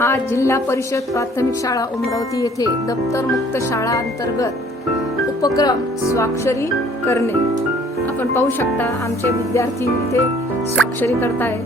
आज जिल्हा परिषद प्राथमिक शाळा अमरावती येथे दप्तरमुक्त शाळा अंतर्गत उपक्रम स्वाक्षरी करणे. आपण पाहू शकता आमचे विद्यार्थी इथे स्वाक्षरी करताय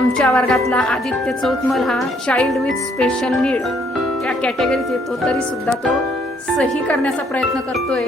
आमच्या वर्गातला आदित्य चौथमल हा चाइल्ड विथ स्पेशल नीड या कॅटेगरीत येतो तरी सुद्धा तो सही करण्याचा प्रयत्न करतोय.